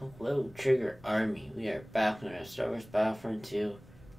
Hello, Trigger Army. We are back on our Star Wars Battlefront 2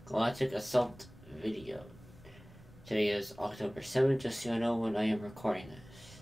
Galactic Assault video. Today is October 7th, just so you know when I am recording this.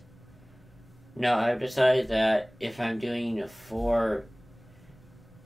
Now, I've decided that if I'm doing a four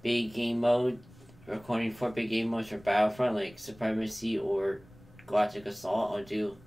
big game mode, recording four big game modes for Battlefront, like Supremacy or Galactic Assault, I'll do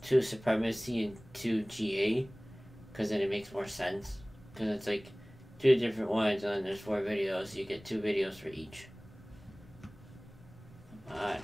two Supremacy and two GA, because then it makes more sense. Because it's like two different ones, and there's four videos, so you get two videos for each. Alright.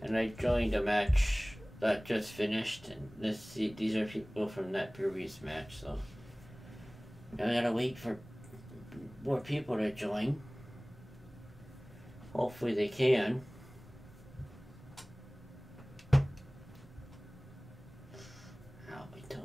And I joined a match that just finished, and this these are people from that previous match, so I gotta wait for more people to join. Hopefully they can. I'll wait till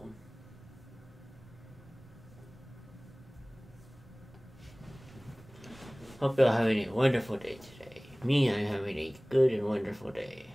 Hope you're having a wonderful day today. Me, I'm having a good and wonderful day.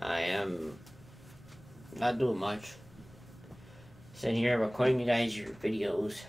I am not doing much. Sitting here recording you guys your videos.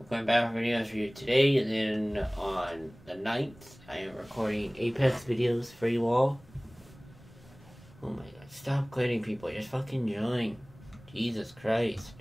Recording battle videos for you today, and then on the 9th, I am recording Apex videos for you all. Oh my god, stop quitting people, just fucking join. Jesus Christ.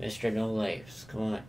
Mr. No Lives, come on.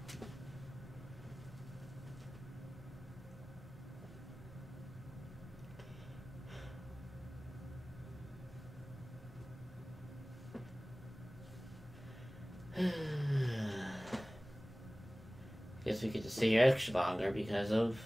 Guess we get to stay extra longer because of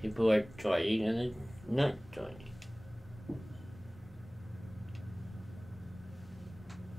people are joining and not joining.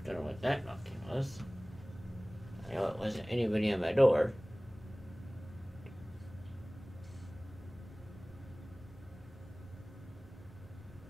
Don't know what that knocking was. I know it wasn't anybody on my door.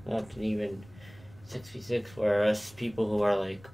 Not even 66 for us people who are like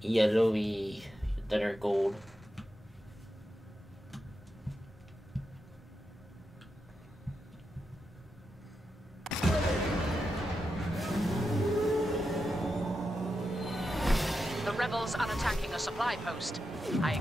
yellowy that are gold.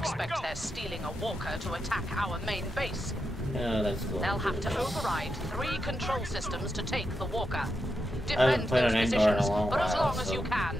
Expect they're stealing a walker to attack our main base. No, that's cool. They'll have to override three control systems to take the walker. Defend those on Endor a positions, but as long as you can.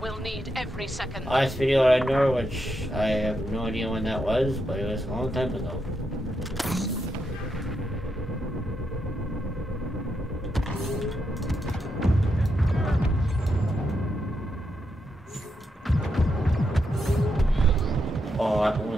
We'll need every second. Last video I know, which I have no idea when that was, but it was a long time ago.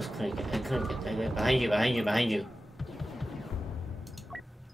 Almost couldn't get, I couldn't get that. Behind you, behind you, behind you.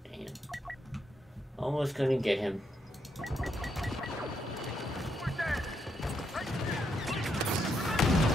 Damn. Almost couldn't get him.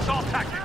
Assault tactics!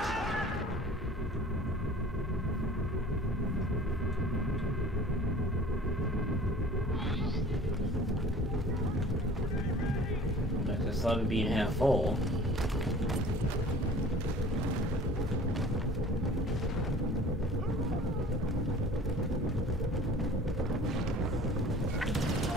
Like the slug being half full.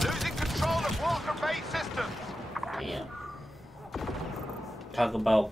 Losing systems! Yeah. Talk about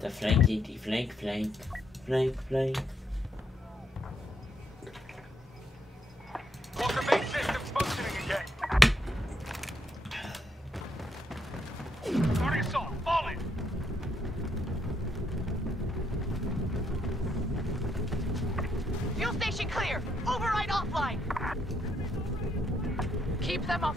the flanky, the flank, flank, flank, flank.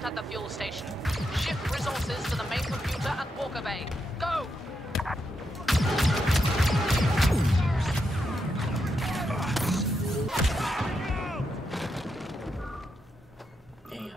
We at the fuel station. Shift resources to the main computer at Walker Bay. Go! Damn.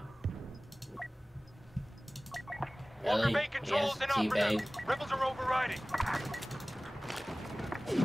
Walker Really? Bay controls Yes, inoperable. teabag. Rebels are overriding.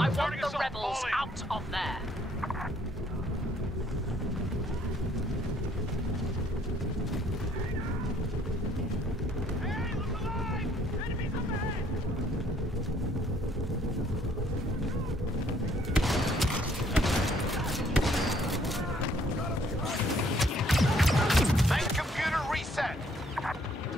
I want the rebels out of there.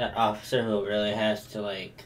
That officer who really has to like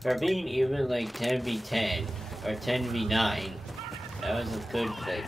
for being even like 10v10 or 10v9 that was a good like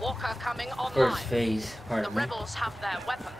Walker coming online. first phase The pardon me rebels have their weapon.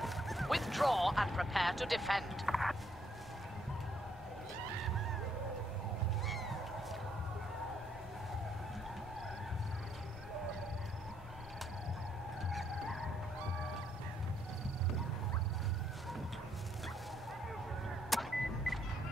Withdraw and prepare to defend.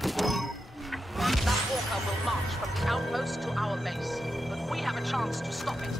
That walker will march from the outpost to our base, but we have a chance to stop it.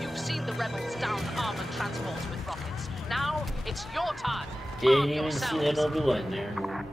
You've seen the rebels down armored transports with rockets. Now it's your turn. didn't even see that Obi-Wan there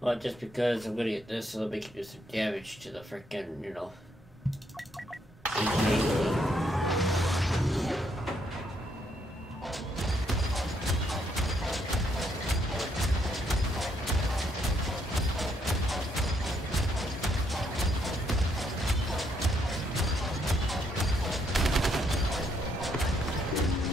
well just because I'm gonna get this so that we can do some damage to the frickin' you know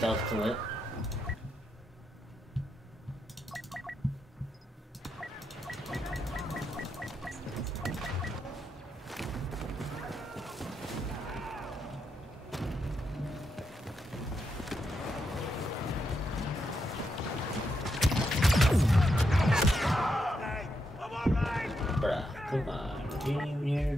stuff to it.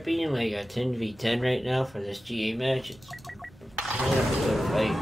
It being like a 10v10 right now for this GA match, it's kind of a good fight.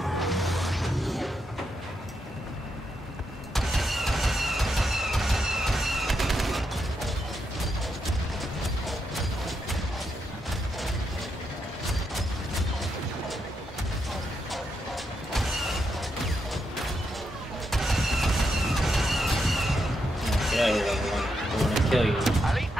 Get out of here. I to kill you.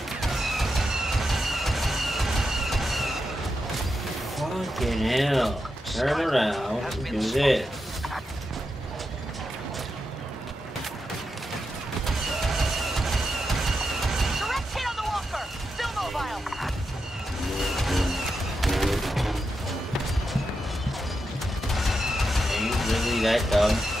That dumb.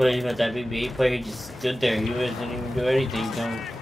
But even that BB-8 player just stood there. He wasn't even do anything. Don't.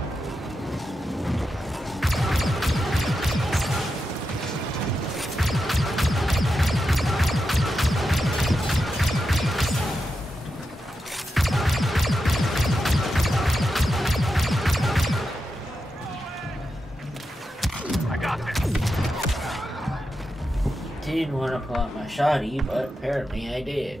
Shoddy, but apparently I did.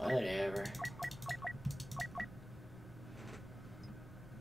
Whatever.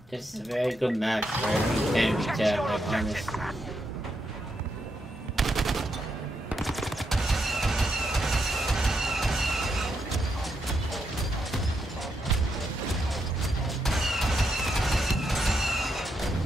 This is a very good match for every enemy tab, I promise.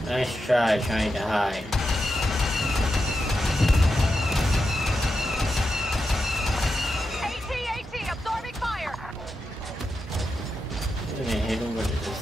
Nice try trying to hide.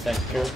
With the sector.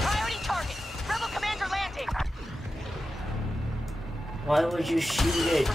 Priority target! Rebel commander landing! Why would you shoot it?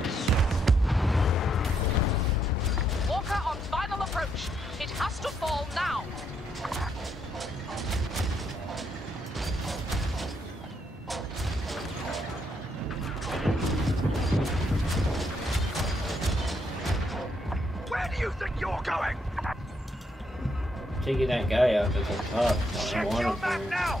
Guy out at the top. I Check want your him map now.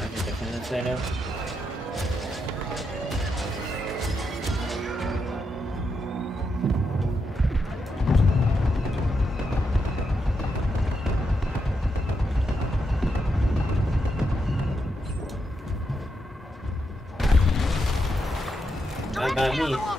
I can defend this guy now. Not by me.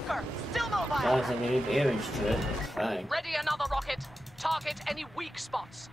Damage to it, fine. Ready another rocket. Target any weak spots.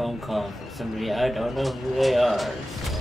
Phone call from somebody I don't know who they are. so-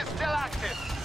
is still active.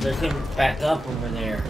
They couldn't back up over there.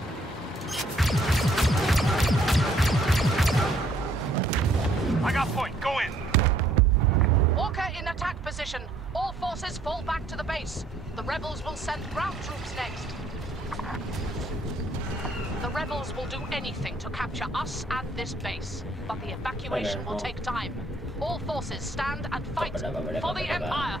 rebels will do anything to capture us and this base, but the evacuation will take time. All forces stand and fight for the Empire,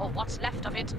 or what's left of it.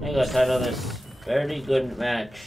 I got gonna this very good match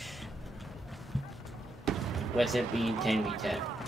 with it being 10v10.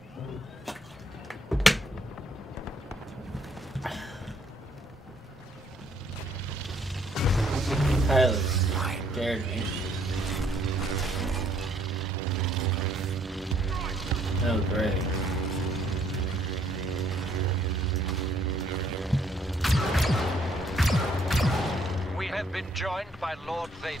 Joined by Lord Vader.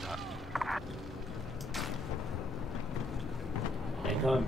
Hey, come.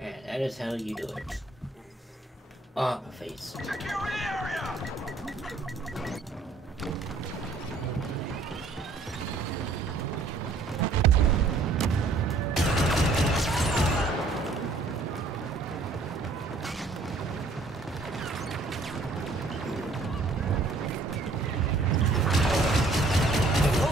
And that is how you do it. Ah, On the face.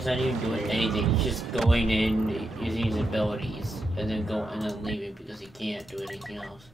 Guy's not even doing anything. He's just going in, using his abilities, and then go and then leaving because he can't do anything else.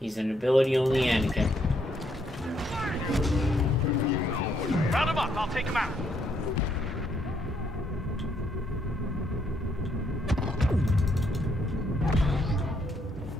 He's an ability only Anakin. Round him up, I'll take him out.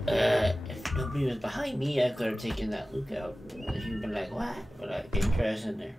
Uh, if nobody was behind me, I could have taken that Luke out. You'd been like, what? But I get ass in there.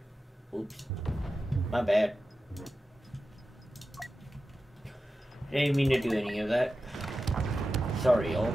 Oops. My bad. I didn't mean to do any of that. Sorry, y'all.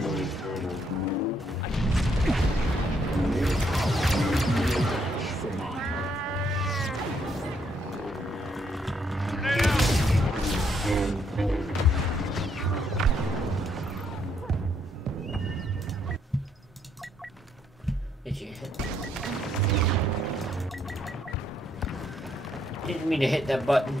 Mean to hit that button.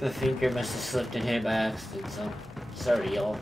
The finger must have slipped in here by accident, so sorry, y'all.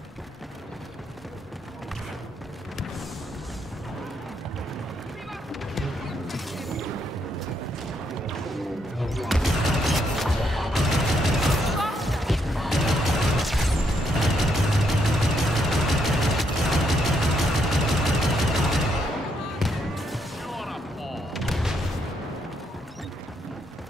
You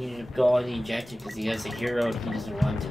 Just not to go on the because he has a hero and he doesn't want to.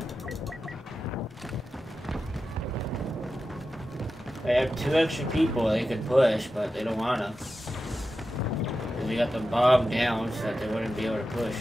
They have two extra people they could push, but they don't wanna. Because we got the bomb down so that they wouldn't be able to push.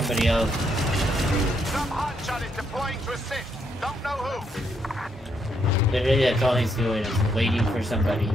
Somebody else. Some hotshot is deploying to assist. Don't know who. Literally, that's all he's doing is waiting for somebody.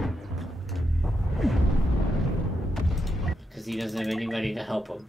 Because he doesn't have anybody to help him.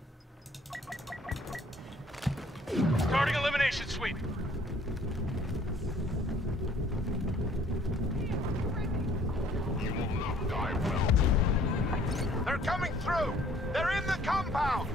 Starting elimination sweep. You will not die well. They're coming through. They're in the compound.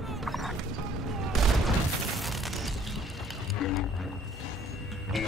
Well,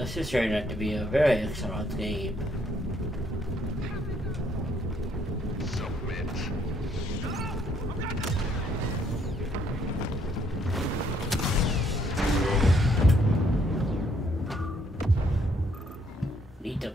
this is turning out to be a very excellent game.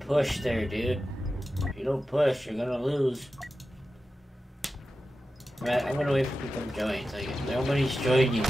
Push there, dude. If you don't push, you're gonna lose. Right, I'm gonna wait for people to join. So nobody's joining.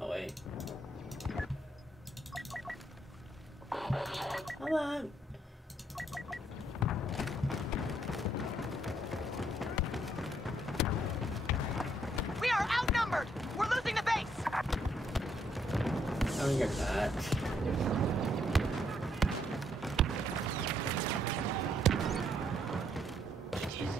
Oh wait. Come on. We are outnumbered! We're losing the base! Oh, you're not.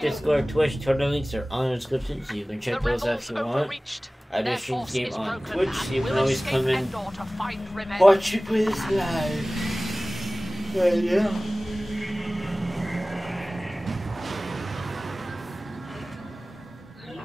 Discord, Twitch, Twitter links are on the description, so you can check those out if you want. I Their do stream force game on Twitch, so you can always come in, to find revenge. watch it with live. But yeah.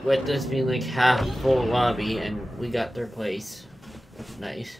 With this being like half full lobby, and we got third place. Nice.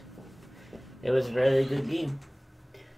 It was a really good game.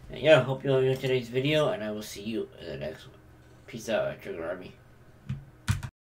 And yeah, hope you enjoyed today's video, and I will see you in the next one. Peace out, Trigger Army.